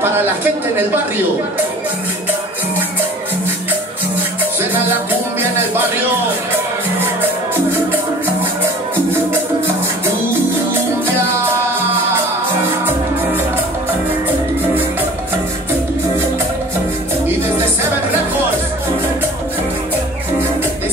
para la gente en el barrio. Suena la cumbia en el barrio. Cumbia. Y desde Seven Records, de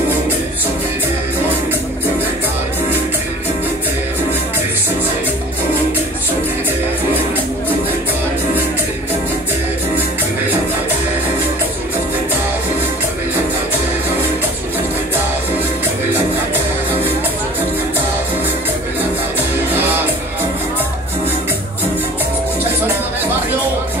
don't